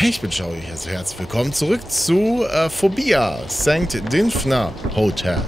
Hey, ich bin Joey, also herzlich willkommen zurück zu äh, Phobia, St. Dinfna Hotel.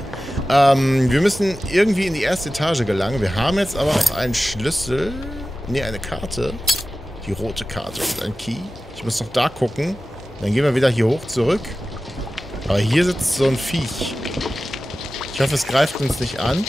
Ähm, wir müssen irgendwie in die erste Etage gelangen. Wir haben jetzt aber auch einen Schlüssel, ne, eine Karte, die rote Karte und ein Key. Ich muss noch da gucken. Dann gehen wir wieder hier hoch zurück. Aber hier sitzt so ein Viech. Ich hoffe, es greift uns nicht an.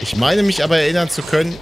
Ich meine mich aber erinnern zu können,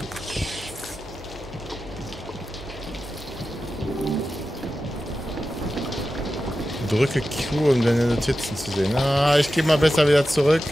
Drücke Q, um deine Notizen zu sehen. Ah, ich gehe mal besser wieder zurück.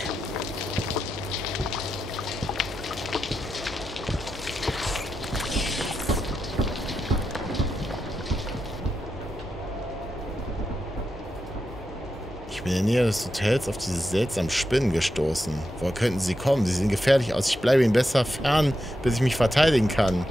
Ich bin in der Nähe des Hotels auf diese seltsamen Spinnen gestoßen. Woher könnten sie kommen? Sie sehen gefährlich aus. Ich bleibe ihnen besser fern, bis ich mich verteidigen kann.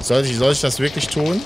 Soll ich, soll ich das wirklich tun?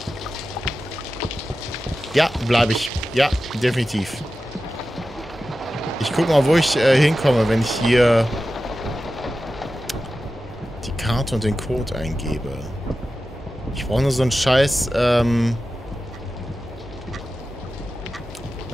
Ja, bleibe ich. Ja, definitiv. Ich gucke mal, wo ich äh, hinkomme, wenn ich hier die Karte und den Code eingebe. Ich brauche nur so einen scheiß, ähm...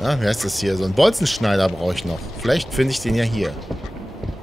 Na, wie heißt das hier? So einen Bolzenschneider brauche ich noch. Vielleicht finde ich den ja hier.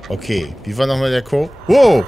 Okay, wie war nochmal der Code? Wow!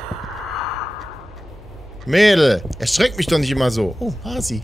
Mädel, erschreckt mich doch nicht immer so. Oh, Hasi.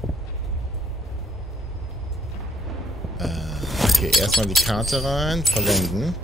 Erstmal die Karte rein, verwenden.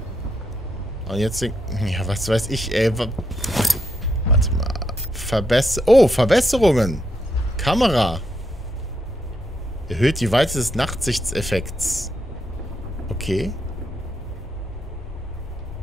Und jetzt. Ja, was weiß ich, ey. Warte mal. Verbesser... Oh, Verbesserungen. Kamera. Erhöht die Weite des Nachtsichteffekts. Okay.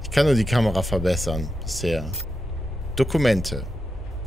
Ich kann nur die Kamera verbessern. Bisher. Dokumente.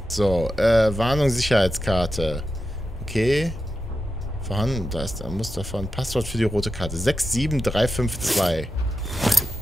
So, äh, Warnung, Sicherheitskarte. Okay vorhanden. Da ist ein Muster von Passwort für die rote Karte. 67352.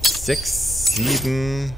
67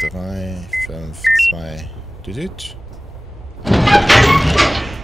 3, 5, 2. Düdüt.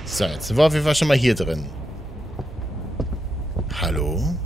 So, jetzt sind wir auf jeden Fall schon mal hier drin. Hallo?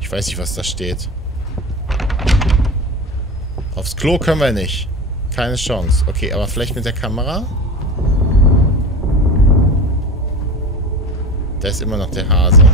Ich weiß nicht, was da steht. Aufs Klo können wir nicht. Keine Chance. Okay, aber vielleicht mit der Kamera? Da ist immer noch der Hase.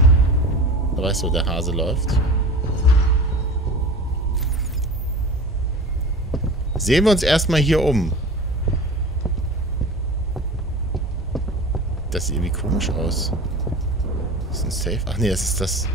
Da weißt du, wo der Hase läuft. Sehen wir uns erstmal hier um. Das sieht irgendwie komisch aus. Das ist ein Safe. Ach nee, das ist das.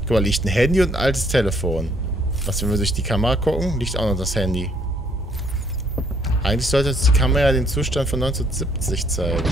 Guck mal, liegt ein Handy und ein altes Telefon. Was, wenn wir durch die Kamera gucken? Liegt auch noch das Handy. Eigentlich sollte jetzt die Kamera den Zustand von 1970 zeigen.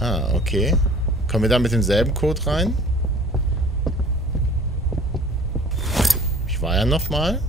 Ah, okay. Kommen wir da mit demselben Code rein? Ich war ja nochmal.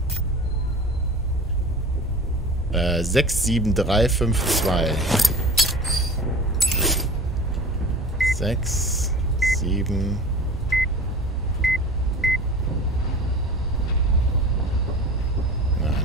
Äh, 67352. 6, 7,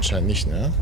anscheinend nicht, ne?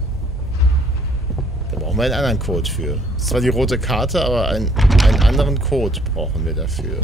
Da brauchen wir einen anderen Code für. Das ist zwar die rote Karte, aber ein, einen anderen Code brauchen wir dafür.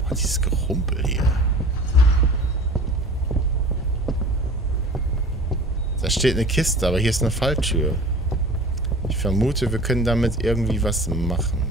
Boah, dieses Gerumpel hier. Da steht eine Kiste, aber hier ist eine Falltür. Ich vermute, wir können damit irgendwie was machen.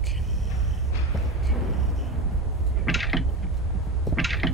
Okay. okay.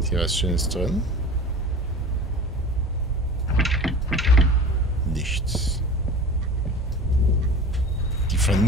Ist hier was Schönes drin?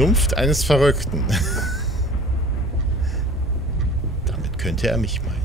Vernunft eines Verrückten. Damit könnte er mich meinen.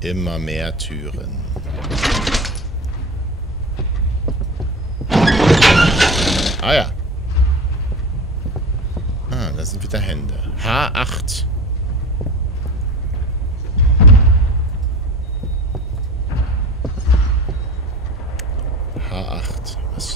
Immer mehr Türen. Ah ja. Ah, da sind wieder Hände. H8.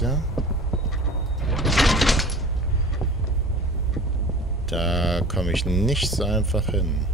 Ja? Ne? Da komme ich nicht so einfach hin.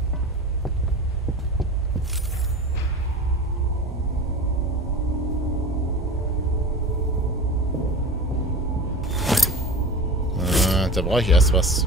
Ah, da brauche ich erst was.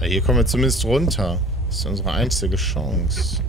Ja, hier kommen wir zumindest runter. Das ist unsere einzige Chance.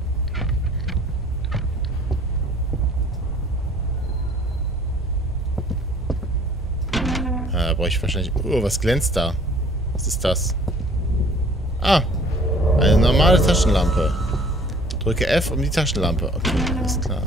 Ich wahrscheinlich... Oh, was glänzt da? Was ist das? Ah, eine normale Taschenlampe. Drücke F um die Taschenlampe. Okay, alles klar.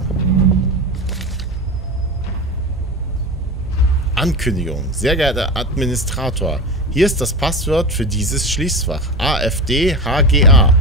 Ankündigung. Sehr geehrter Administrator, hier ist das Passwort für dieses Schließfach. AFDHGA.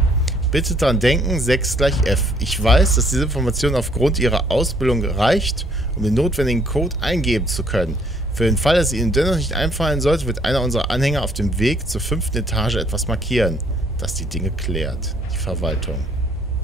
Bitte dran denken, 6 gleich F. Ich weiß, dass diese Information aufgrund Ihrer Ausbildung reicht, um den notwendigen Code eingeben zu können. Für den Fall, dass Ihnen dennoch nicht einfallen sollte, wird einer unserer Anhänger auf dem Weg zur fünften Etage etwas markieren, das die Dinge klärt. Die Verwaltung.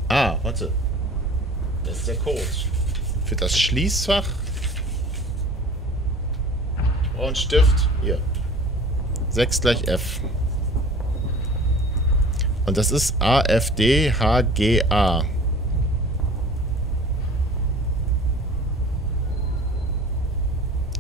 Ah, warte. Das ist der Code. Für das Schließfach. Und Stift. Hier. 6 gleich F. Und das ist AFDHGA.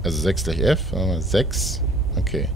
Also 6 gleich F. 6. Okay.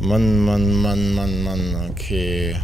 Mann, Mann, Mann, Mann, Mann. Okay.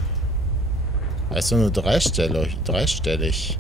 Also nur dreistellig. Dreistellig.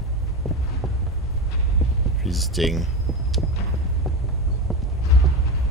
Dieses Ding.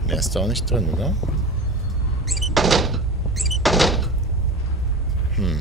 Mehr ist da auch nicht drin, oder? Hm.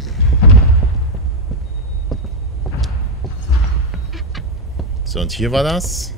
So, und hier war das.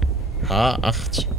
H8. 8.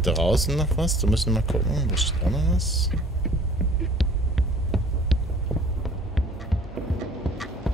Wir draußen noch was. Da müssen wir mal gucken. Da steht auch noch was.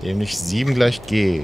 Nämlich 7 gleich G.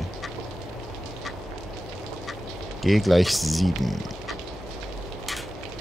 G gleich 7.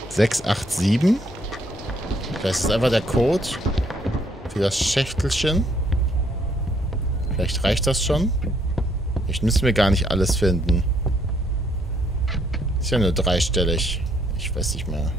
687. Das ist einfach der Code für das Schächtelchen. Vielleicht reicht das schon. Vielleicht müssen wir gar nicht alles finden. Ist ja nur dreistellig. Ich weiß nicht mehr.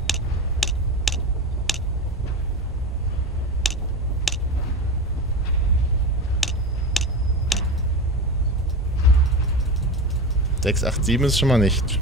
Sechs, acht, sieben ist schon mal nicht.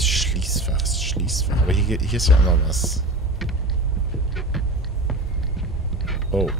Schließfach, Schließfach. Aber hier, hier ist ja auch noch was. Oh.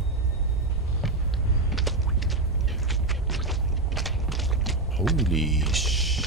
Holy sh...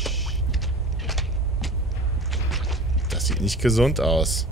Das sieht nicht gesund aus.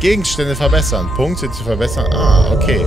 Gegenstände verbessern. Punkte zu verbessern. Ah, okay.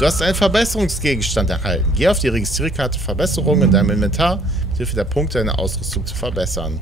Du hast einen Verbesserungsgegenstand erhalten. Geh auf die Registrierkarte Verbesserung in deinem Inventar, mit Hilfe der Punkte deine Ausrüstung zu verbessern.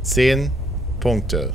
10 Punkte.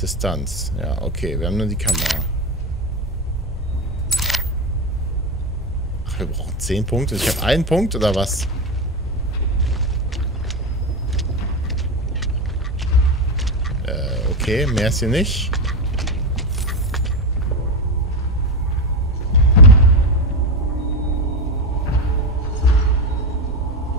Distanz. Ja, okay. Wir haben nur die Kamera. 10 Punkte. Ich habe einen Punkt oder was? Äh, okay. Mehr ist hier nicht.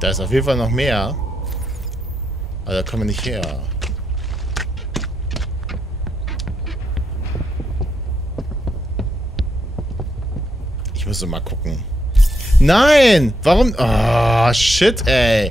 Da ist auf jeden Fall noch mehr. Aber da kommen wir nicht her. Muss mal gucken. Nein! Warum? Oh, shit, ey.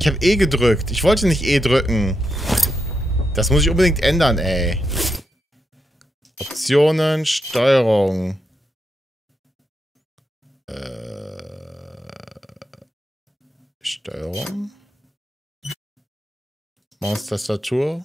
Ich habe E gedrückt. Ich wollte nicht E drücken. Das muss ich unbedingt ändern, ey. Optionen, Steuerung. Steuerung. Maustastatur.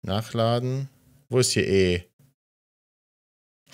Nachladen. Wo ist hier E?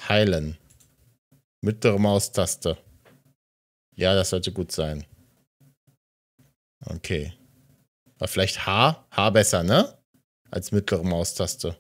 Heilen. Mittlere Maustaste. Ja, das sollte gut sein. Okay. War vielleicht H? H besser, ne? Als mittlere Maustaste.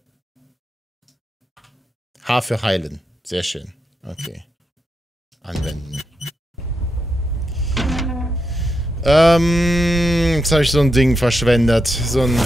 H für heilen. Sehr schön. Okay. Anwenden. Ähm, jetzt habe ich so ein Ding verschwendet. So, ein,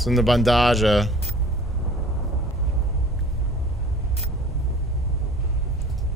so eine Bandage.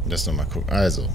Lass nochmal gucken. Also.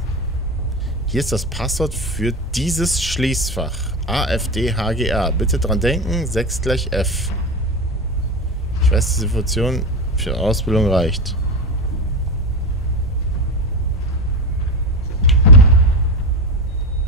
Hier ist das Passwort für dieses Schließfach. AFDHGA. Bitte dran denken, 6 gleich F. Ich weiß, die Situation für Ausbildung reicht.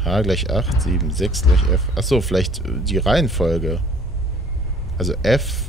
H gleich 8, 7, 6 gleich F. Achso, vielleicht die Reihenfolge. Also F,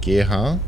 GH.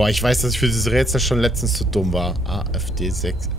Boah, ich weiß, dass ich für dieses Rätsel schon letztens zu dumm war. AFD 6.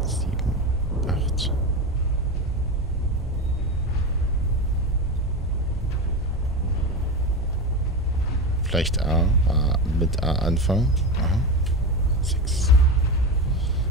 7, 8. Vielleicht A. A mit A anfangen. Aha. 6.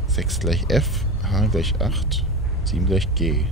6 gleich F. H gleich 8. 7 gleich G.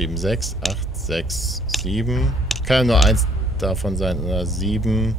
7, 6, 8, 6, 7. Kann ja nur eins davon sein, oder? 7,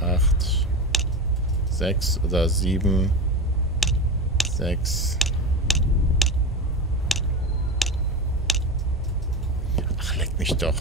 8, 6 oder 7, 6. Ach, leck mich doch.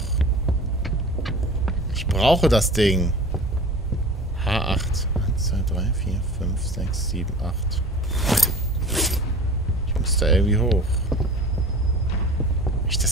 Ich brauche das Ding. H8. 1, 2, 3, 4, 5, 6, 7, 8. Ich muss da irgendwie hoch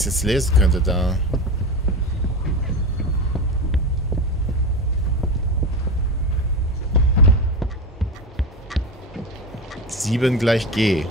das jetzt lesen könnte da. Sieben gleich G.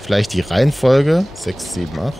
Vielleicht die Reihenfolge. 6, 7, 8.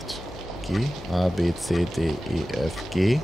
G. A, B, C, D, E, F, G.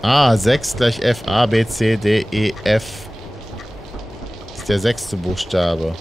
Ah, 6 gleich F, A, B, C, D, E, F, der sechste Buchstabe.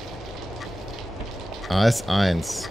A ist 1.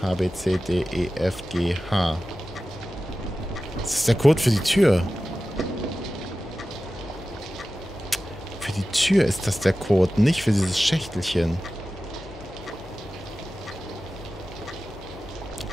H, B, C, D, E, F, G, H. Das ist der Code für die Tür. Für die Tür ist das der Code, nicht für dieses Schächtelchen.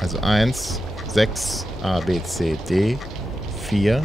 Also 1, 6, A, B, C, D, 4,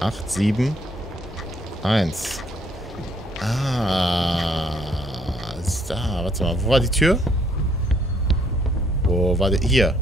8, 7, 1. Ah, ist da. Warte mal, wo war die Tür? Wo war die? Hier.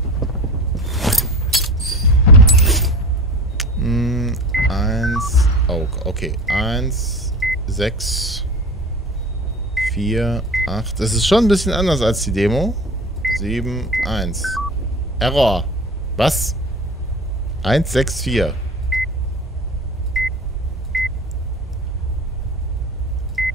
Hm, eins. Oh, okay. Eins, sechs, vier, acht. Das ist schon ein bisschen anders als die Demo. Sieben, eins. Error. Was? Eins, sechs, vier.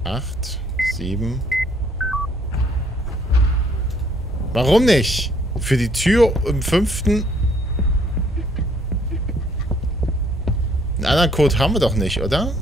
8, 7. Warum nicht? Für die Tür im fünften... Einen anderen Code haben wir doch nicht, oder?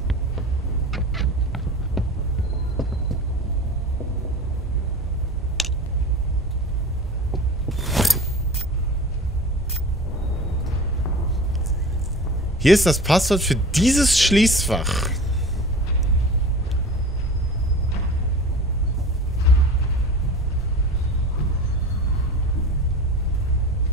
Hier ist das Passwort für dieses Schließfach.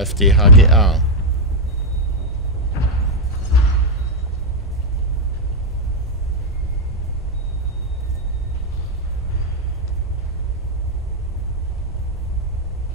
AfDHGR.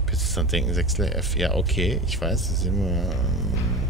Bitte dann denken, Sechsler F. Ja, okay, ich weiß, das ist immer... Ähm,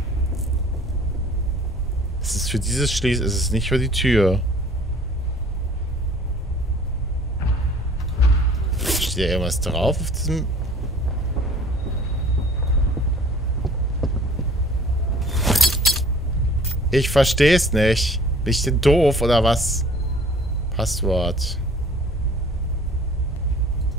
es ist für dieses Schließ, es ist nicht für die Tür. Steht ja irgendwas drauf auf diesem Ich versteh's nicht. Bin ich denn doof oder was? Passwort.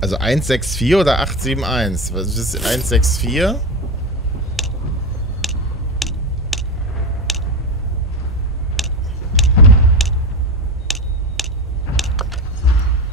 Also 164 oder 871? Was ist 164?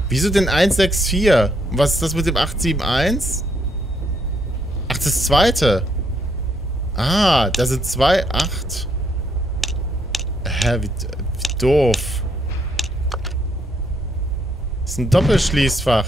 Wieso denn 164? Was ist das mit dem 871? Ach, das zweite. Ah, da sind zwei. Acht. Hä, wie, wie doof. Das ist ein Doppelschließfach.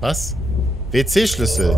Was? WC-Schlüssel.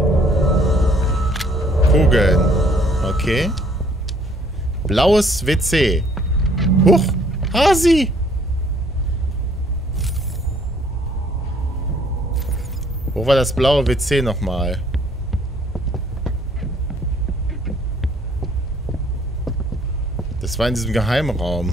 Kugeln. Okay. Blaues WC. Huch. Hasi. Wo war das blaue WC nochmal? Das war in diesem Geheimraum.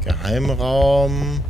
Geheimraum.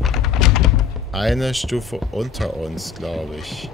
Eine Stufe unter uns, glaube ich.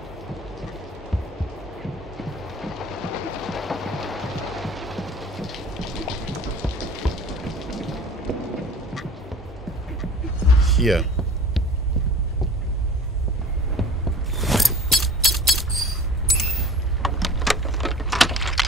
Hier.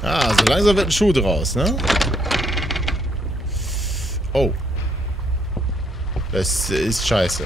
Ah, so langsam wird ein Schuh draus, ne? Oh. Das ist scheiße.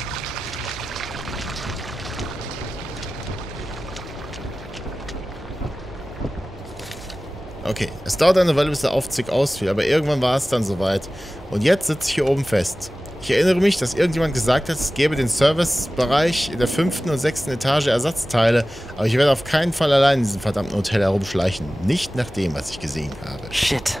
Okay, es dauert eine Weile, bis der Aufzug ausfiel, aber irgendwann war es dann soweit. Und jetzt sitze ich hier oben fest. Ich erinnere mich, dass irgendjemand gesagt hat, es gäbe den Servicebereich in der fünften und sechsten Etage Ersatzteile, aber ich werde auf keinen Fall allein in diesem verdammten Hotel herumschleichen. Nicht nach dem, was ich gesehen habe. Shit.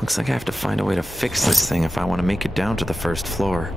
Looks like I have to find a way to fix this thing if I want to make it down to the first floor.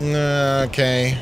Okay.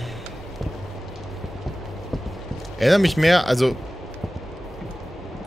Erinnere mich mehr, also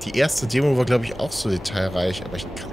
die erste Demo war, glaube ich, auch so detailreich, aber ich kann,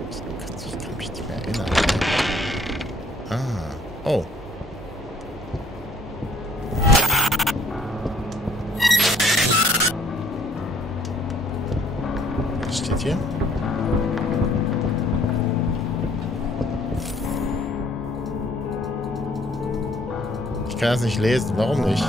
kann das nicht lesen. Warum nicht?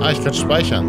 Ah, ich kann speichern.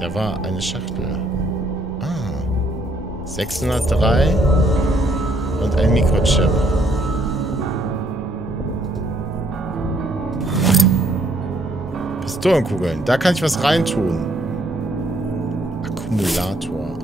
Da war eine Schachtel. Ah. 603 und ein Mikrochip. Pistolenkugeln. Da kann ich was reintun. Akkumulator.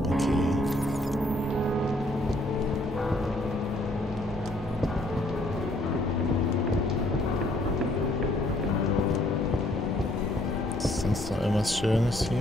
Irgendwas Schönes hier?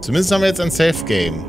Zumindest haben wir jetzt ein Safe Game.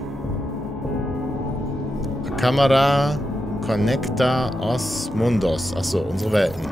Kamera Connecta Os Mundos. Achso, unsere Welten.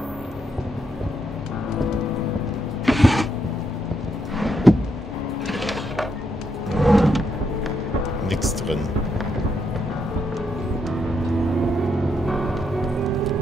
Nix drin.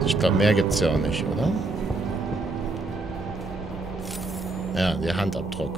Ich glaube, mehr gibt's ja auch nicht, oder? Handabdruck.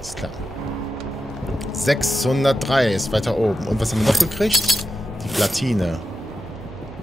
Ist klar. 603 ist weiter oben. Und was haben wir noch gekriegt? Die Platine.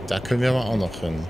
Da können wir aber auch noch hin.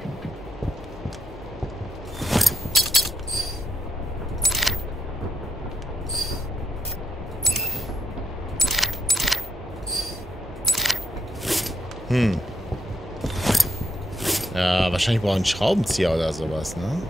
Hm. Ja, wahrscheinlich brauchen wir einen Schraubenzieher oder sowas, ne?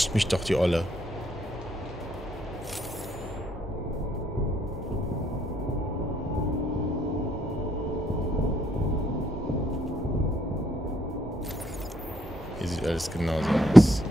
Verarscht mich doch, die Olle. Hier sieht alles genauso aus.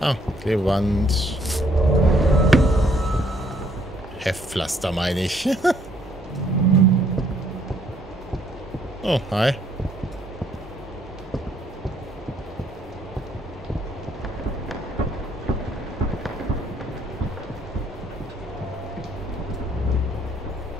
Ah, Klebeband. Heftpflaster meine ich. oh, hi.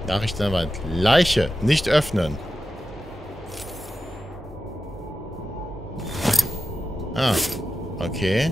Nachricht an. Leiche. Nicht öffnen. Ah. Okay.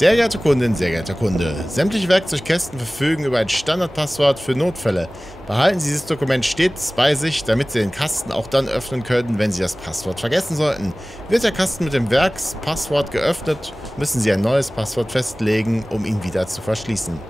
Sehr geehrte Kundin, sehr geehrter Kunde, sämtliche Werkzeugkästen verfügen über ein Standardpasswort für Notfälle. Behalten Sie dieses Dokument stets bei sich, damit Sie den Kasten auch dann öffnen können, wenn Sie das Passwort vergessen sollten. Wird der Kasten mit dem Werkspasswort geöffnet, müssen Sie ein neues Passwort festlegen, um ihn wieder zu verschließen.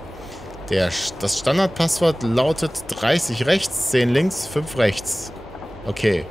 Der, das Standardpasswort lautet 30 rechts, 10 links, 5 rechts. Okay.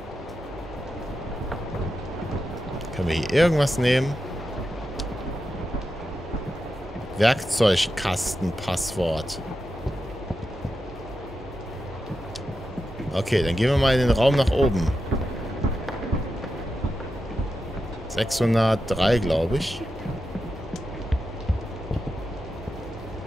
Können wir hier irgendwas nehmen? Werkzeugkastenpasswort. Okay, dann gehen wir mal in den Raum nach oben. 603, glaube ich.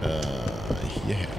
Äh, hierher.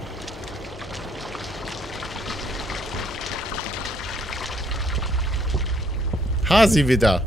Hasi wieder.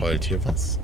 Heult hier was?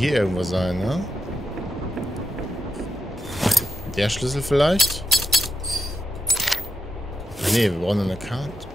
Hier irgendwo sein, ne? Der Schlüssel vielleicht? Ne, wir brauchen eine Karte.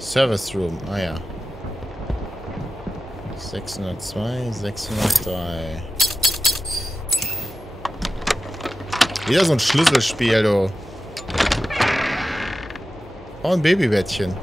Service Room, ah ja. 602, 603. Wieder so ein Schlüsselspiel, du. Oh, ein Babybettchen.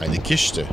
Eine Kiste.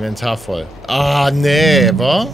Inventar voll. Ah, nee, wa?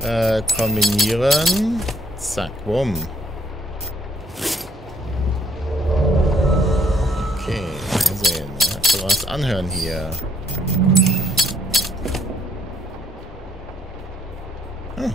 Äh, kombinieren. Zack, bumm. Okay, mal sehen. Ja, was anhören hier. Hm.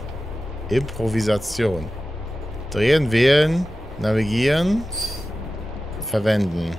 Improvisation. Drehen, wählen. Navigieren. Verwenden.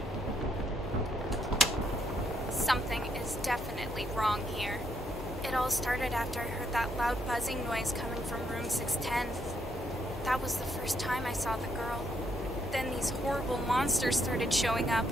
Started showing up.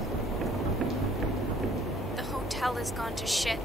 The hotel has gone to shit.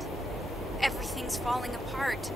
Everything's falling apart.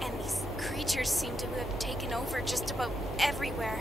And these creatures seem to have taken over just about everywhere.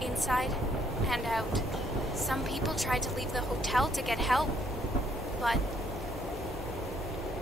Inside and out. Some people tried to leave the hotel to get help, but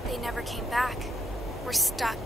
they never came back. We're stuck.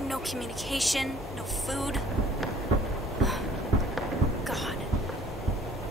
No communication, no food.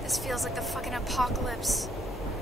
This feels like the fucking apocalypse.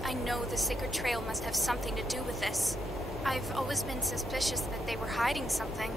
I know the Sacred Trail must have something to do with this. I've always been suspicious that they were hiding something.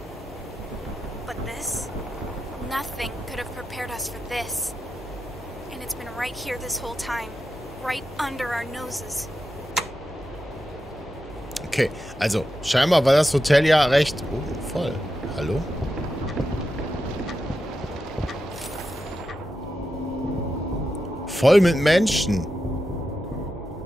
But this? Nothing could have prepared us for this. And it's been right here this whole time. Right under our noses. Okay, also scheinbar war das Hotel ja recht oh, voll. Hallo? Voll mit Menschen.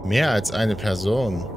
Mehr als eine Person.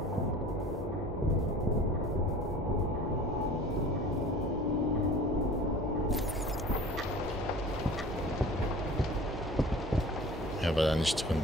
war da nicht drin.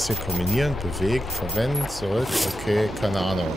bisschen kombinieren, bewegt, verwendet, zurück. Okay, keine Ahnung.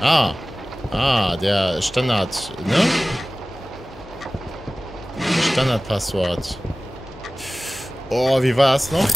Ah. Ah, der Standard, ne? Standardpasswort. Oh, wie war es noch?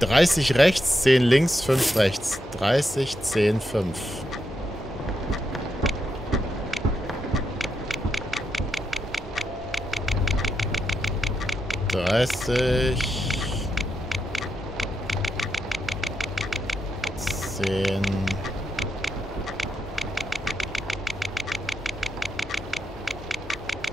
Dreißig rechts, zehn links, 5 rechts. Dreißig, zehn, fünf. 30. 10.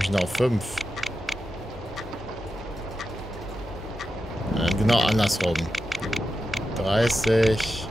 Ich noch auf 5? Genau andersrum. 30.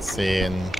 10.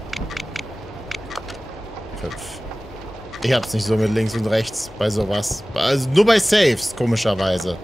Ich hab's nicht so mit links und rechts bei sowas. Also nur bei Saves, komischerweise.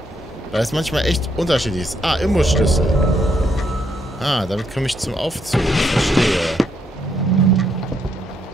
Weil es manchmal echt unterschiedlich ist. Ah, Imbusschlüssel. Ah, damit komme ich zum Aufzug. Ich verstehe.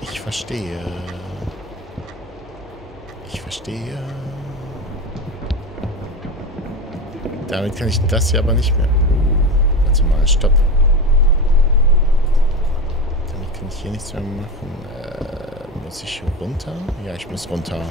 Ich verstehe. Ich verstehe. Damit kann ich das hier aber nicht mehr. Warte mal, stopp. Damit kann ich hier nichts mehr machen. Äh, muss ich runter? Ja, ich muss runter.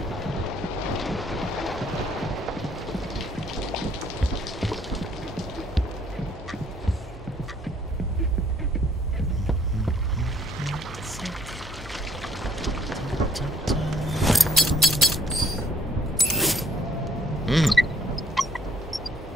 Hm.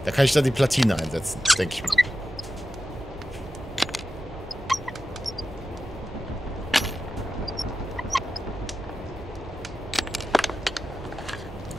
Da kann ich dann die Platine einsetzen, denke ich mir.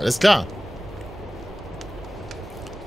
Alles klar.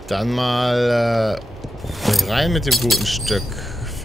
Dann mal äh, rein mit dem guten Stück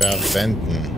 verwenden.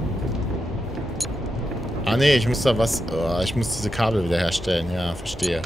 Ah nee, ich muss da was... Oh, ich muss diese Kabel wiederherstellen. Ja, verstehe.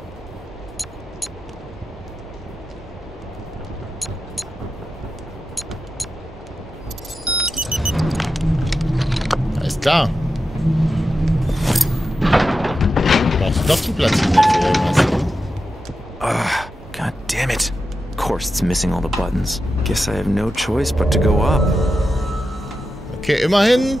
Okay, immerhin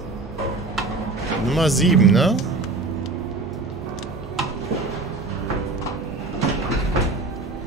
Nummer 7, ne?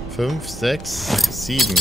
Fünf, sechs, sieben.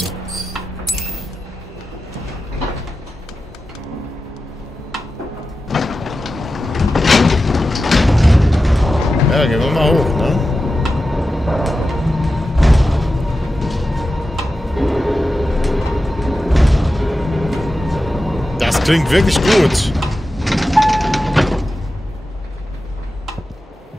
Klingt wirklich gut.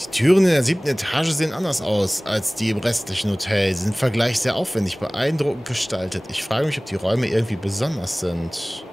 Die Türen in der siebten Etage sehen anders aus als die im restlichen Hotel. Sie sind im Vergleich sehr aufwendig, beeindruckend gestaltet. Ich frage mich, ob die Räume irgendwie besonders sind.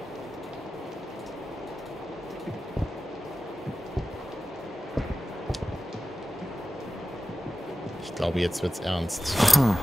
Glaube, jetzt wird's ernst. Huh.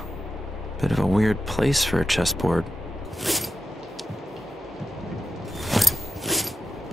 Bit of a weird place for a chessboard.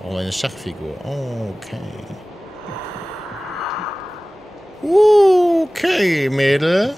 Oh, eine Schachfigur. Okay. Okay, Mädel.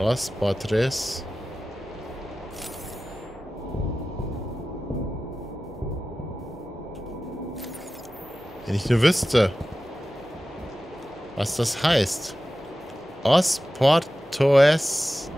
Was? Porträts? Wenn ich nur wüsste, was das heißt. Os Portoes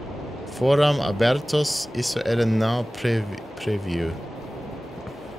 Forum Abertos Israel Preview.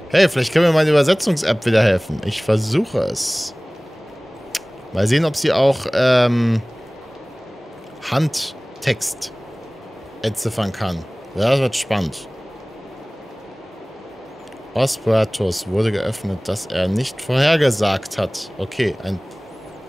Hey, vielleicht können mir meine Übersetzungs-App wieder helfen. Ich versuche es. Mal sehen, ob sie auch ähm, Handtext entziffern kann. Das wird spannend. Osperatus wurde geöffnet, das er nicht vorhergesagt hat. Okay, ein,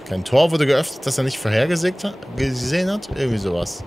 kein Tor wurde geöffnet, das er nicht vorhergesehen hat. Irgendwie sowas.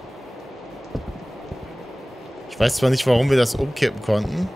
Ich weiß zwar nicht, warum wir das umkippen konnten.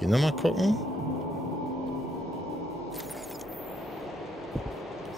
Hier nochmal gucken.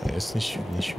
Hier ist nicht, nicht,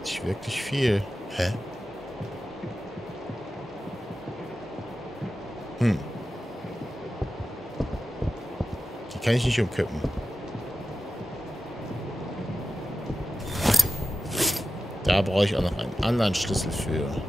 nicht wirklich viel. Hä? Kann ich nicht umkippen. Da brauche ich auch noch einen anderen Schlüssel für.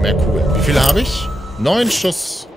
Mehr cool. Wie viele habe ich? Neun Schuss.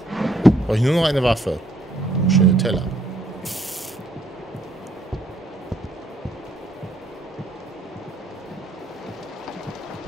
Brauche ich nur noch eine Waffe. Schöne Teller.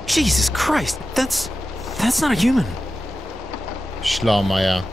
Jesus Christ, that's that's not a human. Schlaumeier.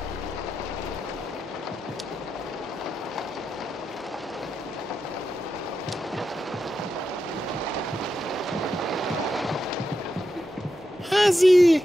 Hasi!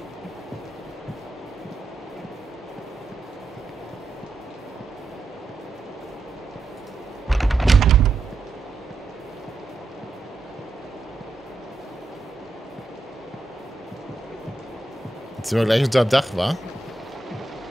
Sind wir gleich unter dem Dach, wa?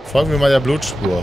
Folgen wir mal der Blutspur.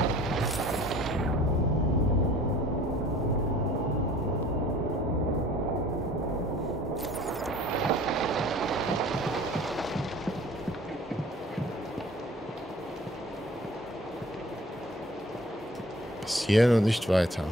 Bis hierhin und nicht weiter.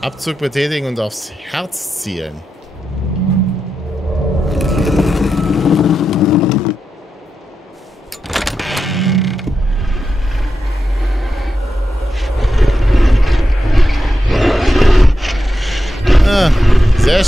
Abzug betätigen und aufs Herz zielen.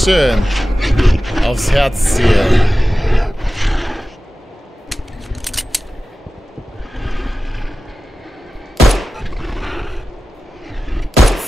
Schön. Aufs Herz zielen.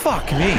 Fuck me.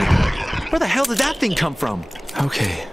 Where the hell did that thing come from? Okay.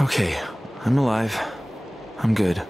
Okay. I'm alive. I'm good.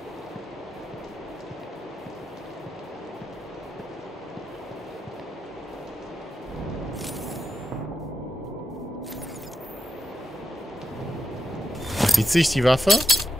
Wie ziehe ich die Waffe?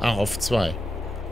Ach, auf zwei.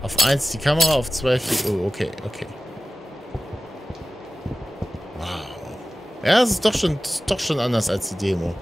Auf eins die Kamera, auf zwei fliegt... Oh, okay, okay. Wow. Ja, es ist doch schon, doch schon anders als die Demo.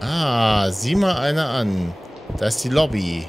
Ah, sieh mal eine an. Da ist die Lobby.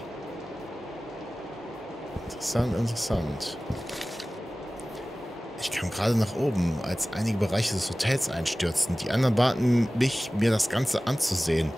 Interessant, interessant. Ich kam gerade nach oben, als einige Bereiche des Hotels einstürzten. Die anderen baten mich, mir das Ganze anzusehen.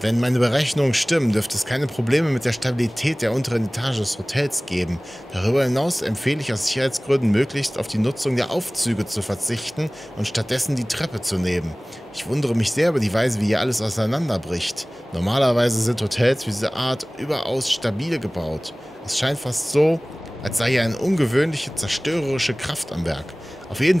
Wenn meine Berechnungen stimmen, dürfte es keine Probleme mit der Stabilität der unteren Etage des Hotels geben. Darüber hinaus empfehle ich aus Sicherheitsgründen möglichst auf die Nutzung der Aufzüge zu verzichten und stattdessen die Treppe zu nehmen. Ich wundere mich sehr über die Weise, wie hier alles auseinanderbricht. Normalerweise sind Hotels wie diese Art überaus stabil gebaut. Es scheint fast so, als sei hier eine ungewöhnliche, zerstörerische Kraft am Werk. Auf jeden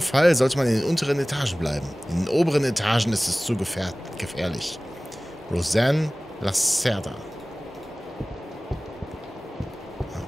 Fall sollte man in den unteren Etagen bleiben. In den oberen Etagen ist es zu gefährlich. Roseanne Lacerda.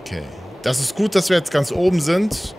Okay. Das ist gut, dass wir jetzt ganz oben sind.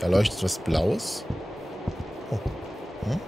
Da leuchtet was Blaues. Oh. Hm?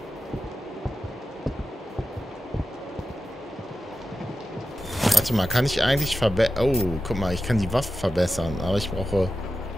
Warte mal, kann ich eigentlich verbessern... Oh, guck mal, ich kann die Waffe verbessern. Aber ich brauche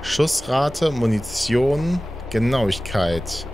Schussrate, Munition, Genauigkeit.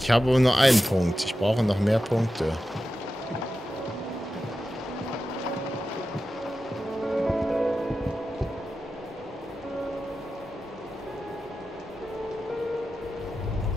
Ich habe nur einen Punkt. Ich brauche noch mehr Punkte.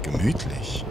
Gemütlich.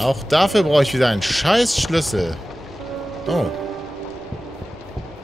Auch dafür brauche ich wieder einen scheiß Schlüssel. Oh.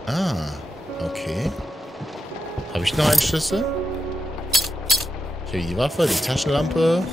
Ah, okay. Habe ich noch einen Schlüssel? Hier die Waffe, die Taschenlampe.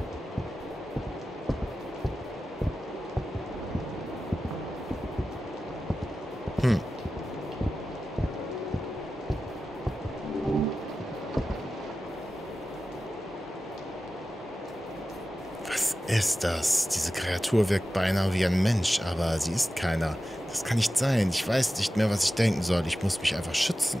Kreatur wirkt beinahe wie ein Mensch, aber sie ist keiner. Das kann nicht sein. Ich weiß nicht mehr, was ich denken soll. Ich muss mich einfach schützen.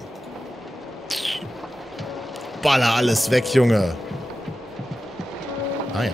Baller alles weg, Junge. Ah ja.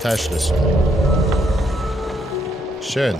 Teilschlüssel. Schön.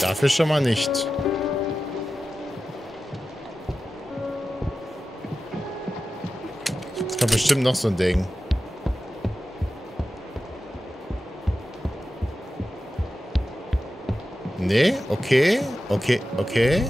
Dafür schon mal nicht. Bestimmt noch so ein Ding. Nee, okay, okay, okay.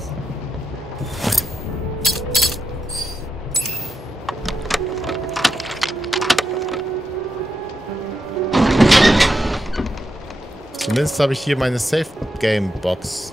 Zumindest habe ich hier meine Safe-Game-Box.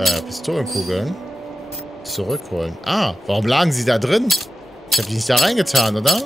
Äh, Pistolenkugeln. Zurückholen. Ah, warum lagen sie da drin? Ich habe die nicht da reingetan, oder?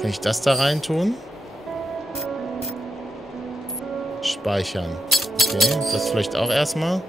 Kann ich das da rein tun? Speichern. Okay, das vielleicht auch erstmal.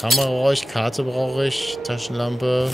Kamera brauche ich, Karte brauche ich, Taschenlampe.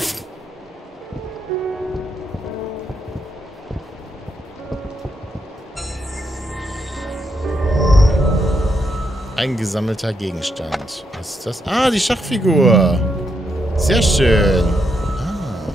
Eingesammelter Gegenstand. Was ist das? Ah, die Schachfigur. Sehr schön. Ah.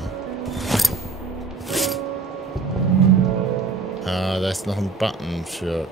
Ah, da ist noch ein Button für...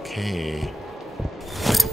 Okay.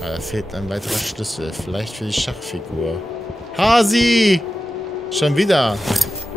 Ah, da fehlt ein weiterer Schlüssel. Vielleicht für die Schachfigur. Hasi! Schon wieder.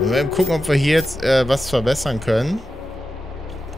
Wir werden gucken, ob wir hier jetzt äh, was verbessern können.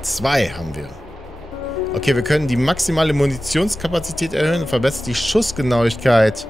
Zwei haben wir. Okay, wir können die maximale Munitionskapazität erhöhen und verbessern die Schussgenauigkeit.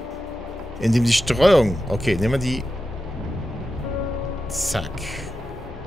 Indem die Streuung... Okay, nehmen wir die... Zack.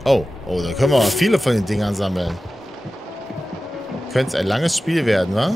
Oh, oh, da können wir viele von den Dingern sammeln. Könnte ein langes Spiel werden, wa?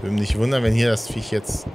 Würde mich nicht wundern, wenn hier das Viech jetzt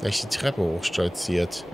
gleich die Treppe hochstolziert.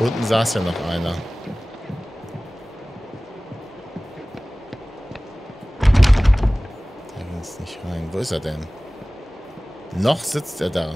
Unten saß ja noch einer. Da ging es nicht rein. Wo ist er denn? Noch sitzt er da.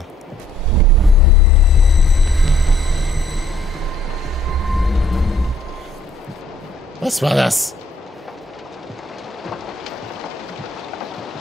Was war das?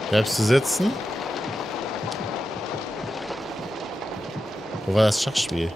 Bleibst du sitzen? Wo war das Schachspiel?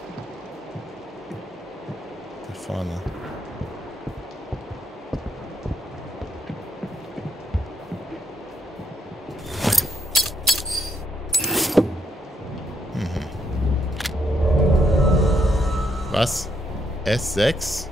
S6?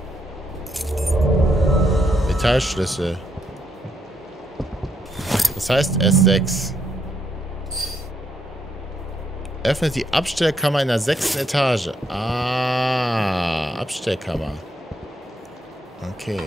Metallschlüssel. Das heißt S6. Öffnet die Abstellkammer in der sechsten Etage. Ah, Abstellkammer. Okay.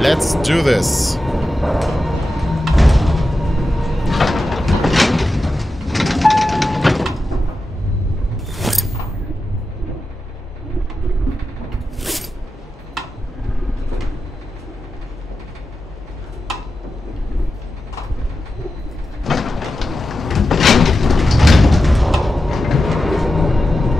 Let's do this.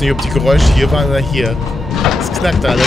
Nicht, ob die Geräusche hier waren oder hier. Es knackt alles.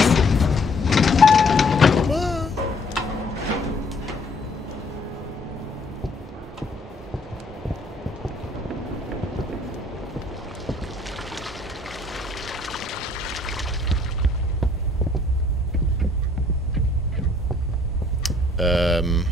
Ähm...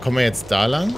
Kommen wir jetzt da lang?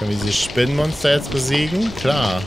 Können wir diese Spinnenmonster jetzt besiegen? Klar.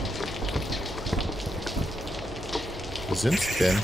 Wo sind sie denn?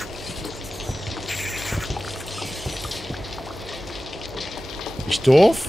Ich doof?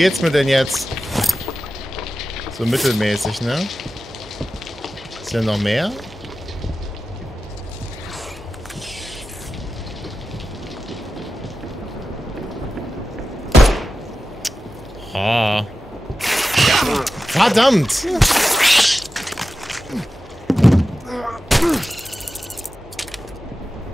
Geht's mir denn jetzt? So mittelmäßig, ne? Ist ja noch mehr? Ah. Verdammt!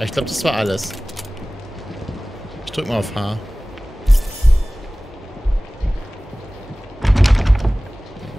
Ich glaube, das war alles. Ich drück mal auf H.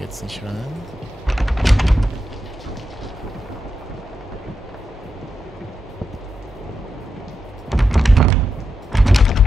Geht's nicht rein.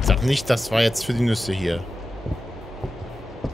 Sag nicht, das war jetzt für die Nüsse hier. Oh,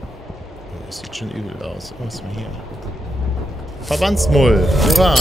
das sieht schon übel aus. Oh, was ist denn hier? Verbandsmull. Hurra!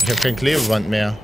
Ich habe kein Klebeband mehr.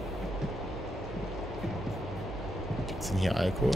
Gibt's denn hier Alkohol?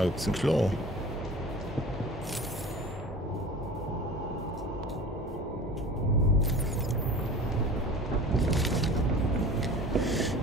Ah, gibt's ein Klo.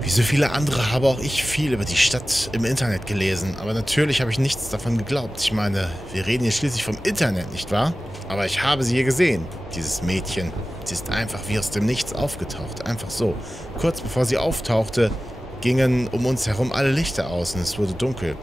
Wie so viele andere habe auch ich viel über die Stadt im Internet gelesen. Aber natürlich habe ich nichts davon geglaubt. Ich meine, wir reden hier schließlich vom Internet, nicht wahr? Aber ich habe sie hier gesehen, dieses Mädchen. Sie ist einfach wie aus dem Nichts aufgetaucht. Einfach so. Kurz bevor sie auftauchte, gingen um uns herum alle Lichter aus und es wurde dunkel.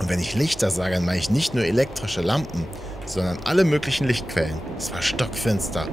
Und wenn ich Lichter sage, dann meine ich nicht nur elektrische Lampen, sondern alle möglichen Lichtquellen. Es war stockfinster.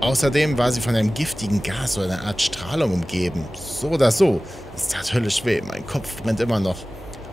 Außerdem war sie von einem giftigen Gas oder einer Art Strahlung umgeben. So oder so. Es tat höllisch weh. Mein Kopf brennt immer noch.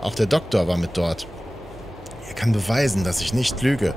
Auch der Doktor war mit dort. Er kann beweisen, dass ich nicht lüge.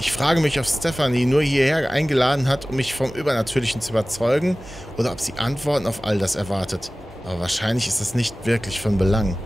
Ich frage mich, ob Stephanie nur hierher eingeladen hat, um mich vom Übernatürlichen zu überzeugen, oder ob sie Antworten auf all das erwartet. Aber wahrscheinlich ist es nicht wirklich von Belang.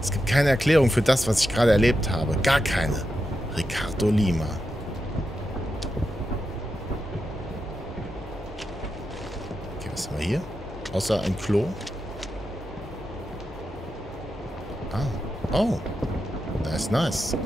Es gibt keine Erklärung für das, was ich gerade erlebt habe. Gar keine. Ricardo Lima. Okay, was haben wir hier? Außer ein Klo. Ah. Oh. Nice, nice.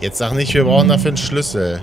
Jetzt sag nicht, wir brauchen dafür einen Schlüssel.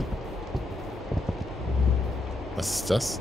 Was ist das?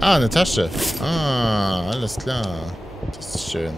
Ah, eine Tasche. Ah, alles klar. Das ist schön.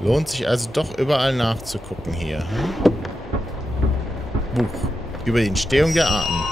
Lohnt sich also doch überall nachzugucken hier. Hm? Buch. Über die Entstehung der Arten.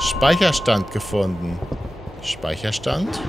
Speicherstand gefunden. Speicherstand?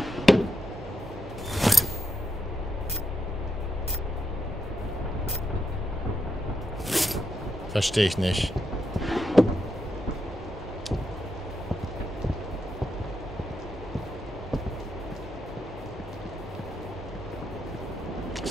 Verstehe ich nicht.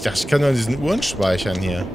Dachte, ich kann nur diesen Uhren speichern hier.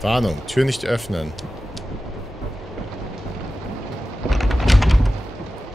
Warnung, Tür nicht öffnen.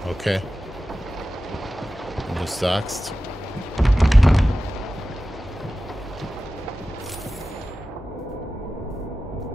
Okay. Wenn du es sagst.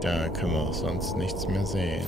Da können wir auch sonst nichts mehr sehen.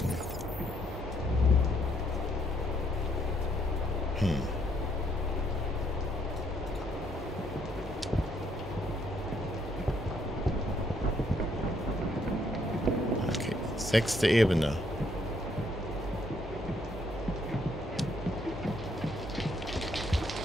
Sechste Ebene.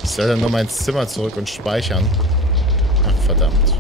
Ich soll dann nochmal ins Zimmer zurück und speichern. Ach, verdammt.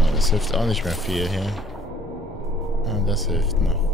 Oh, das hilft auch nicht mehr viel hier. Ah, das hilft noch.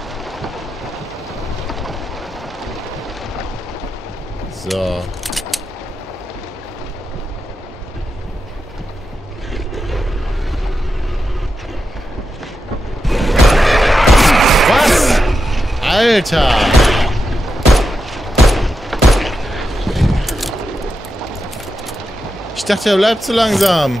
dachte, er bleibt zu langsam.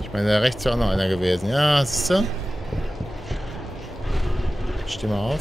Ich meine, da rechts wäre auch noch einer gewesen. Ja, siehst du? Stimme auf.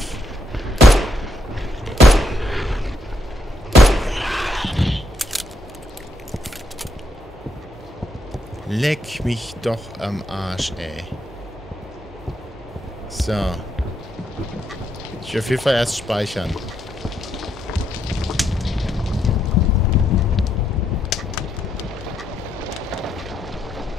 Leck mich doch am Arsch, ey. So. Ich will auf jeden Fall erst speichern.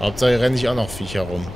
Hauptsache renne ich auch noch Viecher rum.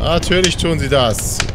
Natürlich tun sie das.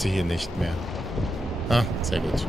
Bitte hier nicht mehr. Ah, sehr gut.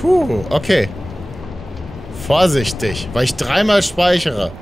Puh, okay. Vorsichtig, weil ich dreimal speichere.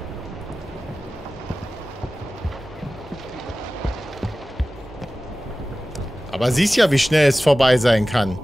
Aber siehst ja, wie schnell es vorbei sein kann.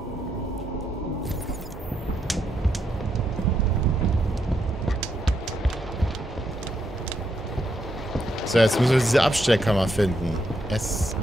So, jetzt müssen wir diese Abstellkammer finden. S6.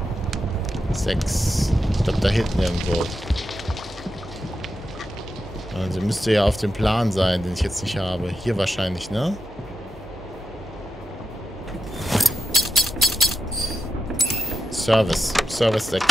Ich glaube, da hinten irgendwo. Also müsste ja auf dem Plan sein, den ich jetzt nicht habe. Hier wahrscheinlich, ne? Service. Service 6.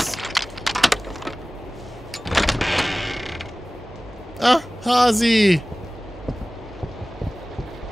Ah, Hasi!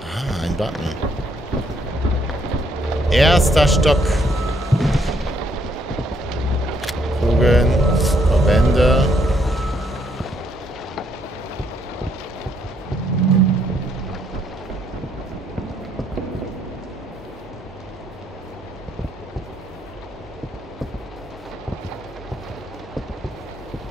Ah, ein Button. Erster Stock.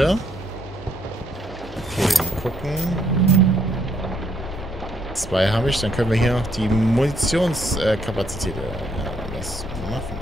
Punkte. Okay, mal gucken. Zwei habe ich, dann können wir hier noch die Munitionskapazität äh, ja, das machen.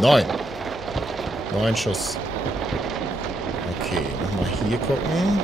Neun. Neun Schuss. Okay, nochmal hier gucken.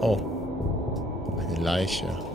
Oh. Eine Leiche.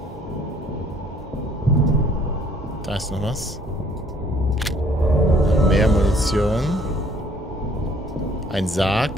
Da ist noch was. Mehr Munition. Ein Sarg.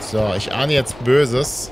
So, ich ahne jetzt Böses.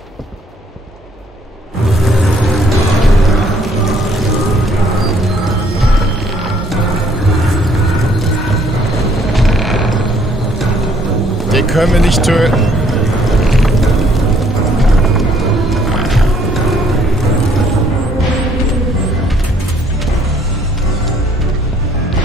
Können wir nicht töten.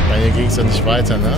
Weil hier ging es ja nicht weiter, ne?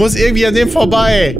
Muss irgendwie an dem vorbei.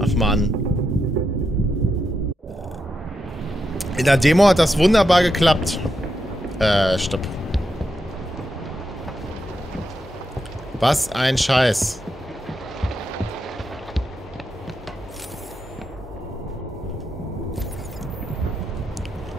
Ach man. In der Demo hat das wunderbar geklappt. Äh, stopp. Was ein Scheiß.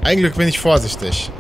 Ein Glück bin ich vorsichtig.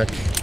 Tick-Tack.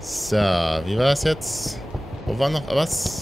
So, wie war das jetzt? Wo war noch was?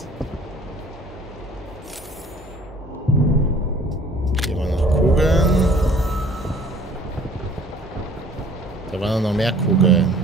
Mehr Kugeln.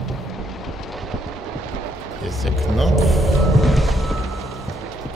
Hier ist der Knopf.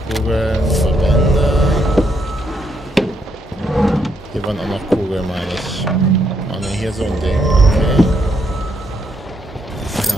Kugeln, Verbände. Hier waren auch noch Kugeln, meine ich. Oh ne, hier so ein Ding. Okay. Da.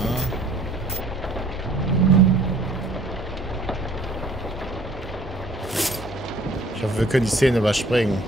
Ich hoffe, wir können die Szene überspringen.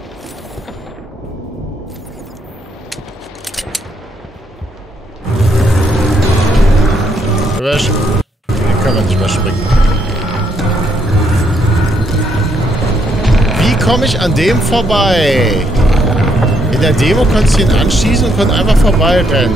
Ich an dem vorbei? In der Demo konntest du ihn anschießen und konnte einfach vorbeirennen.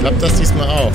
Klappt das diesmal auch?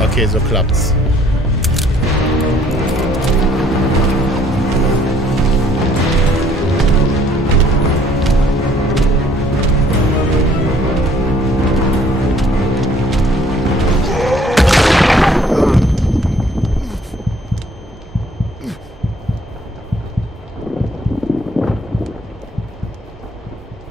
Okay, so klappt's.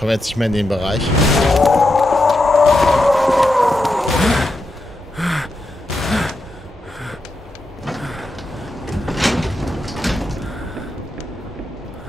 Kommen wir jetzt nicht mehr in den Bereich.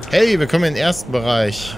Hey, wir kommen in den ersten Bereich.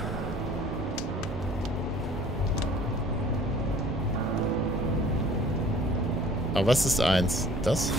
Aber was ist eins? Das?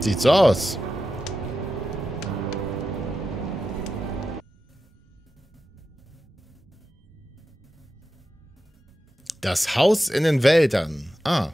Sieht so aus. Das Haus in den Wäldern. Ah.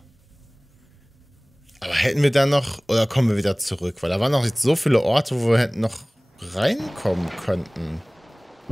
Aber hätten wir dann noch, oder kommen wir wieder zurück? Weil da waren noch jetzt so viele Orte, wo wir hätten noch reinkommen könnten.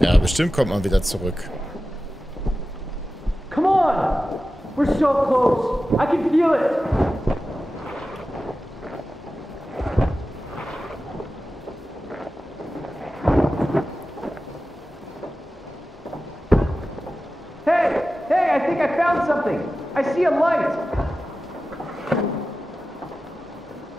Ja, bestimmt kommt man wieder zurück. Come on! We're so close. I can feel it.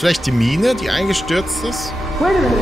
Vielleicht die Mine, die eingestürzt ist? Wait a minute!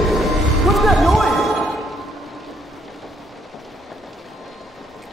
What's that noise?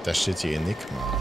Da steht hier Enigma.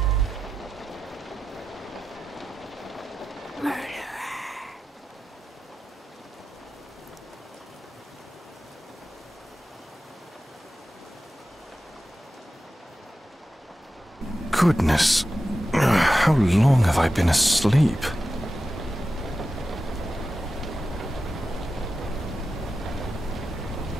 Goodness. How long have I been asleep?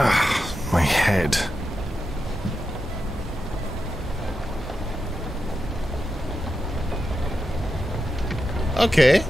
Ah, my head. Okay.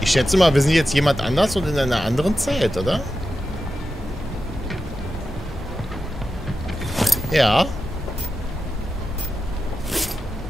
Ich schätze mal, wir sind jetzt jemand anders und in einer anderen Zeit, oder? Ja.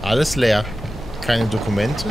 Alles leer. Keine Dokumente.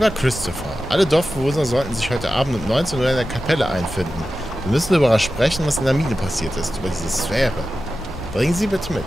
Lieber Christopher, alle Dorfbewohner sollten sich heute Abend um 19 Uhr in der Kapelle einfinden. Wir müssen darüber sprechen, was in der Mine passiert ist, über diese Sphäre. Bringen Sie bitte mit.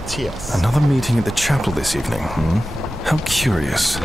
Matthias. Another meeting at the chapel this evening, hmm? How curious.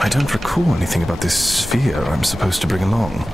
I don't recall anything about this sphere I'm supposed to bring along.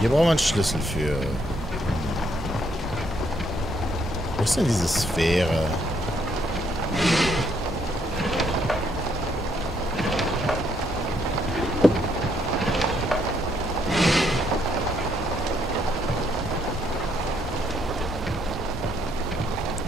Hier brauchen wir einen Schlüssel für. Wo ist denn diese Sphäre?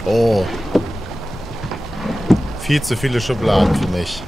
Oh. Viel zu viele Schubladen für mich.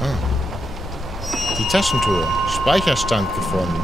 Hm. Taschentuch. Speicherstand gefunden.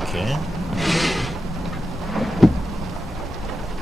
Okay.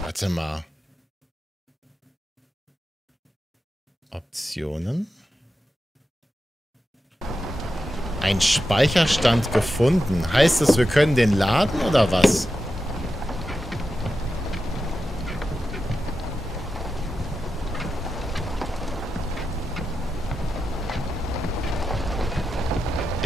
Warte mal. Optionen. Ein Speicherstand gefunden. Heißt das, wir können den laden oder was?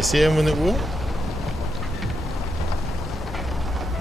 Ist hier irgendwo eine Uhr?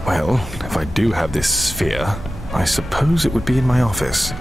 Well, if I do have this sphere, I suppose it would be in my office.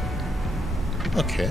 Okay.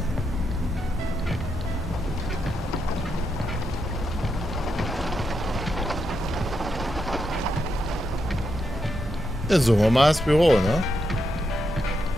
Dann suchen wir mal das Büro, ne?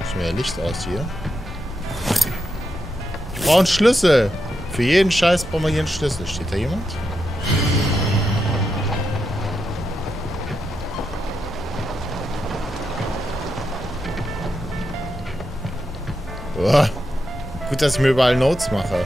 Ist mir ja Licht aus hier. Ich brauche einen Schlüssel. Für jeden Scheiß brauchen wir hier einen Schlüssel. Steht da jemand? Uah. Gut, dass ich mir überall Notes mache.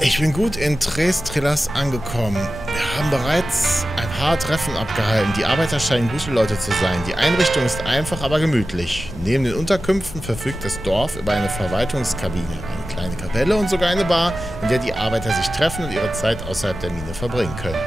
Ich bin gut in Tres Trelas angekommen. Wir haben bereits ein paar Treffen abgehalten. Die Arbeiter scheinen gute Leute zu sein. Die Einrichtung ist einfach, aber gemütlich. Neben den Unterkünften verfügt das Dorf über eine Verwaltungskabine, eine kleine Kapelle und sogar eine Bar, in der die Arbeiter sich treffen und ihre Zeit außerhalb der Mine verbringen können.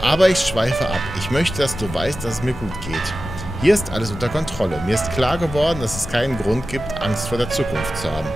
Aber ich schweife ab. Ich möchte, dass du weißt, dass es mir gut geht. Hier ist alles unter Kontrolle. Mir ist klar geworden, dass es keinen Grund gibt, Angst vor der Zukunft zu haben.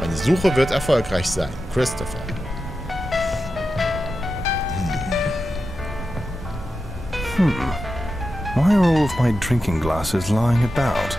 Meine Suche wird erfolgreich sein. Christopher. Why are all of my drinking glasses lying about?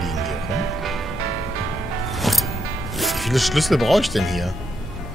Liegen hier rum. Wie viele Schlüssel brauche ich denn hier?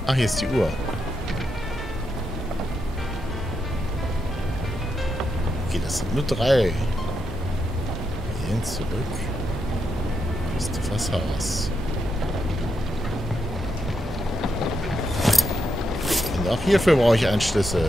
Ach, hier ist die Uhr. Das sind nur drei. Wir gehen zurück. Christophers Haus. Und auch hierfür brauche ich einen Schlüssel.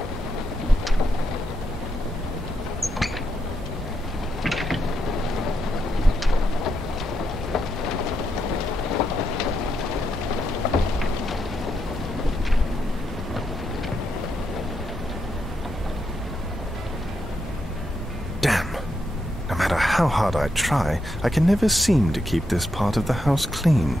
How hard I try, I can never seem to keep this part of the house clean.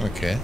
Okay.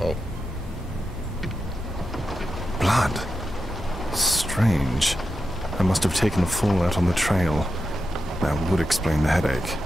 Oh. Blood. Strange. I must have taken a fall out on the trail. That would explain the headache.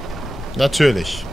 Natürlich.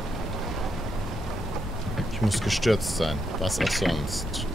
Ich muss gestürzt sein. Was auch sonst.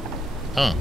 Ah.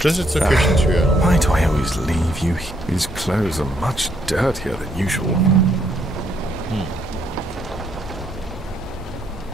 Schlüssel zur Küchentür. Why do I always leave you? he- These clothes are much dirtier than usual. Hmm.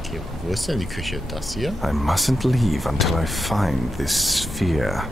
Okay, wo ist denn die Küche? Das hier? I mustn't leave until I find this sphere.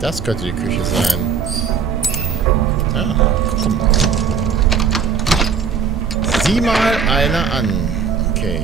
Das könnte die Küche sein. Sieh mal einer an. Okay.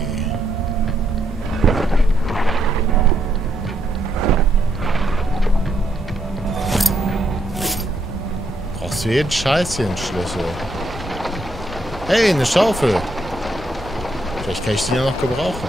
Brauchst du jeden Scheiß hier einen Schlüssel? Hey, eine Schaufel. Vielleicht kann ich die ja noch gebrauchen.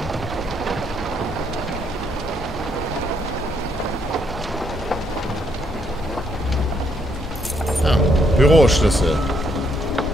Ah, Büroschlüssel.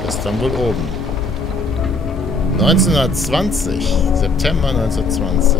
Das ist dann wohl oben. 1920. September 1920.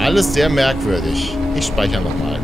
Alles sehr merkwürdig. Ich speichere nochmal.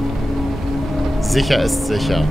Sicher ist sicher.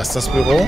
Das das Büro?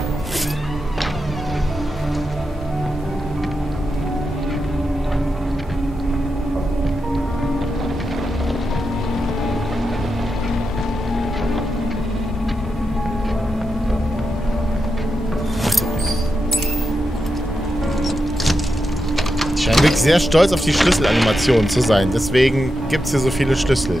Ich scheine wirklich sehr stolz auf die Schlüsselanimation zu sein. Deswegen gibt es hier so viele Schlüssel.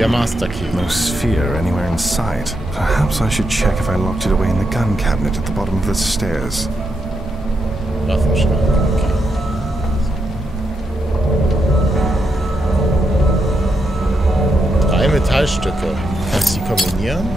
Der Master Key. No sphere anywhere in sight. Perhaps I should check if I locked it away in the gun cabinet at the bottom of the stairs. Waffenschrank. Okay. Drei Metallstücke. Kannst du die kombinieren?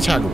Fehltagebuch.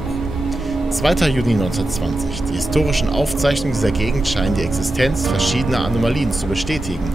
2. Juni 1920. Die historischen Aufzeichnungen dieser Gegend scheinen die Existenz verschiedener Anomalien zu bestätigen,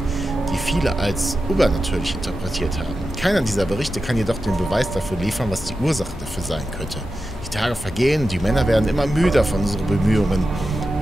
die viele als übernatürlich interpretiert haben. Keiner dieser Berichte kann jedoch den Beweis dafür liefern, was die Ursache dafür sein könnte. Die Tage vergehen und die Männer werden immer müder von unseren Bemühungen.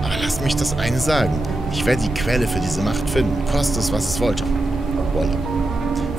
Aber lasst mich das eine sagen. Ich werde die Quelle für diese Macht finden, koste es, was es wollte. Wolle.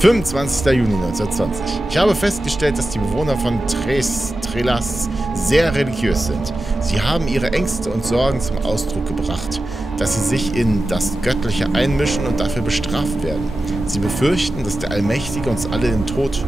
25. Juni 1920. Ich habe festgestellt, dass die Bewohner von Tres, Trelas sehr religiös sind. Sie haben ihre Ängste und Sorgen zum Ausdruck gebracht, dass sie sich in das Göttliche einmischen und dafür bestraft werden. Sie befürchten, dass der Allmächtige uns alle den Tod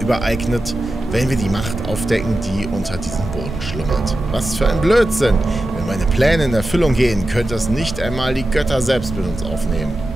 übereignet, wenn wir die Macht aufdecken, die unter diesem Boden schlummert. Was für ein Blödsinn! Wenn meine Pläne in Erfüllung gehen, könnte es nicht einmal die Götter selbst mit uns aufnehmen.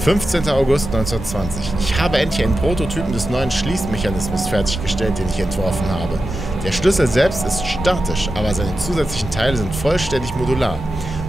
15. August 1920. Ich habe endlich einen Prototypen des neuen Schließmechanismus fertiggestellt, den ich entworfen habe. Der Schlüssel selbst ist statisch, aber seine zusätzlichen Teile sind vollständig modular.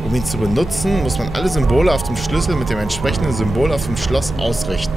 Um ihn zu benutzen, muss man alle Symbole auf dem Schlüssel mit dem entsprechenden Symbol auf dem Schloss ausrichten.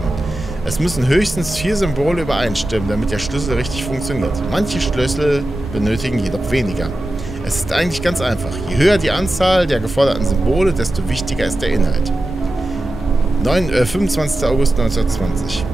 Es müssen höchstens vier Symbole übereinstimmen, damit der Schlüssel richtig funktioniert. Manche Schlüssel benötigen jedoch weniger. Es ist eigentlich ganz einfach. Je höher die Anzahl der geforderten Symbole, desto wichtiger ist der Inhalt. 9, äh, 25. August 1920.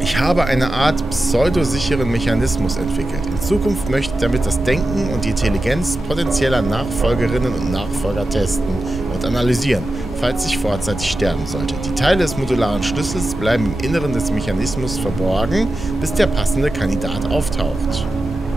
Ich habe eine Art pseudosicheren Mechanismus entwickelt. In Zukunft möchte ich damit das Denken und die Intelligenz potenzieller Nachfolgerinnen und Nachfolger testen und analysieren, falls ich vorzeitig sterben sollte. Die Teile des modularen Schlüssels bleiben im Inneren des Mechanismus verborgen, bis der passende Kandidat auftaucht.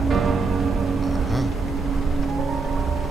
Aha.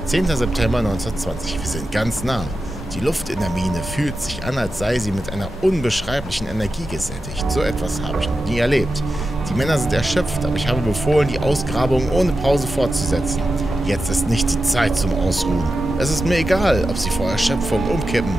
10. September 1920. Wir sind ganz nah. Die Luft in der Mine fühlt sich an, als sei sie mit einer unbeschreiblichen Energie gesättigt. So etwas habe ich noch nie erlebt. Die Männer sind erschöpft, aber ich habe befohlen, die Ausgrabung ohne Pause fortzusetzen. Jetzt ist nicht die Zeit zum Ausruhen. Es ist mir egal, ob sie vor Erschöpfung umkippen.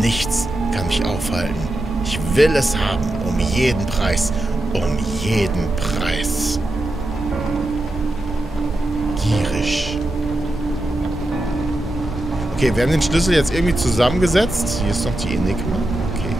Nichts kann mich aufhalten. Ich will es haben, um jeden Preis. Um jeden Preis. Okay, wir haben den Schlüssel jetzt irgendwie zusammengesetzt. Hier ist noch die Enigma. Okay.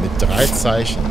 Mit drei Zeichen.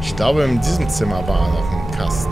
Ich glaube, in diesem Zimmer war noch ein Kasten.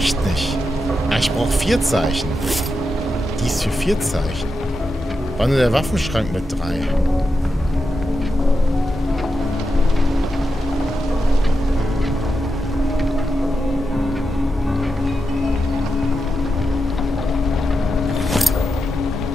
Echt nicht. Ja, ich brauche vier Zeichen. Die ist für vier Zeichen. War nur der Waffenschrank mit drei.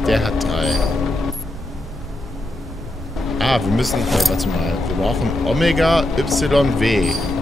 Der hat drei. Ah, wir müssen... Warte mal. Wir brauchen Omega YW.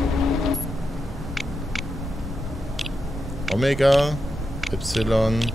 Omega Y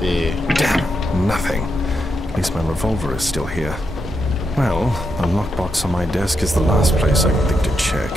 B. Damn, nothing. At least my revolver is still here. Well, the lockbox on my desk is the last place I can think to check.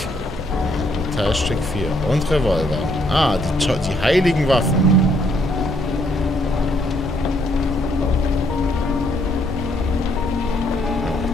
Teilstück 4. Und Revolver. Ah, die, die heiligen Waffen.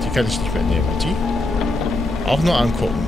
Die kann ich nicht mitnehmen. Und die? Auch nur angucken.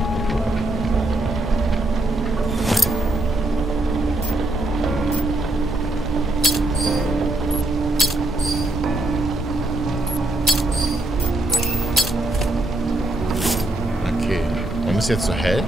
Ist jetzt so hell?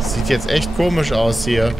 Sieht jetzt echt komisch aus hier.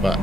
Wa-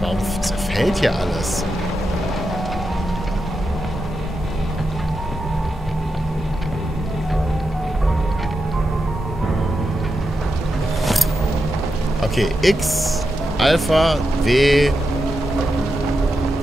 Warum zerfällt hier alles? Okay, X, Alpha, W.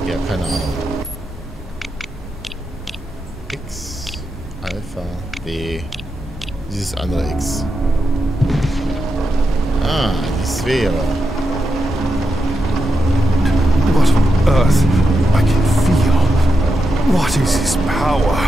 Ja, keine Ahnung. X, Alpha, W. Dieses andere X. Ah, die Sphäre. What on earth? I can feel. What is his power?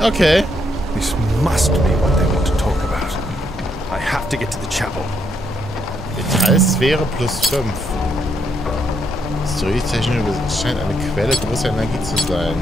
Okay. This must be what they want to talk about. I have to get to the chapel. Metallsphäre plus 5. Storytechnisch scheint eine Quelle großer Energie zu sein.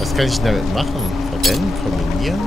Was kann ich denn damit machen? Verwenden? Kombinieren?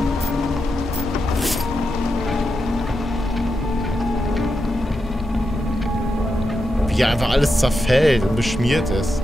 Wie hier einfach alles zerfällt und beschmiert ist.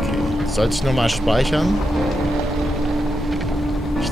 Okay. Sollte ich nochmal speichern?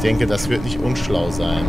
Ich denke, das wird nicht unschlau sein.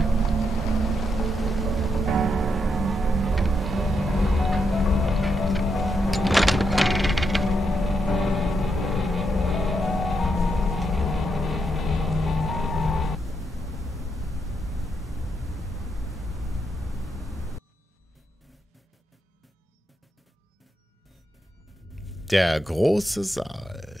Der große Saal.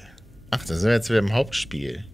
Ach, da sind wir jetzt wieder im Hauptspiel.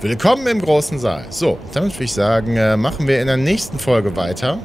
Willkommen im großen Saal. So, damit würde ich sagen, äh, machen wir in der nächsten Folge weiter.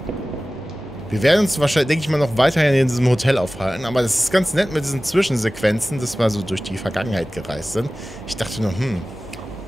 Wir werden uns wahrscheinlich, denke ich mal, noch weiterhin in diesem Hotel aufhalten. Aber das ist ganz nett mit diesen Zwischensequenzen, dass wir so durch die Vergangenheit gereist sind. Ich dachte nur, hm,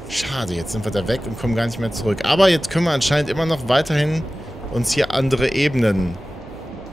schade, jetzt sind wir da weg und kommen gar nicht mehr zurück. Aber jetzt können wir anscheinend immer noch weiterhin uns hier andere Ebenen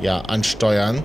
ja, ansteuern.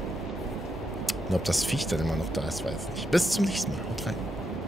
Und ob das Viech dann immer noch da ist, weiß ich nicht. Bis zum nächsten Mal. Haut rein.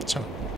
Ciao.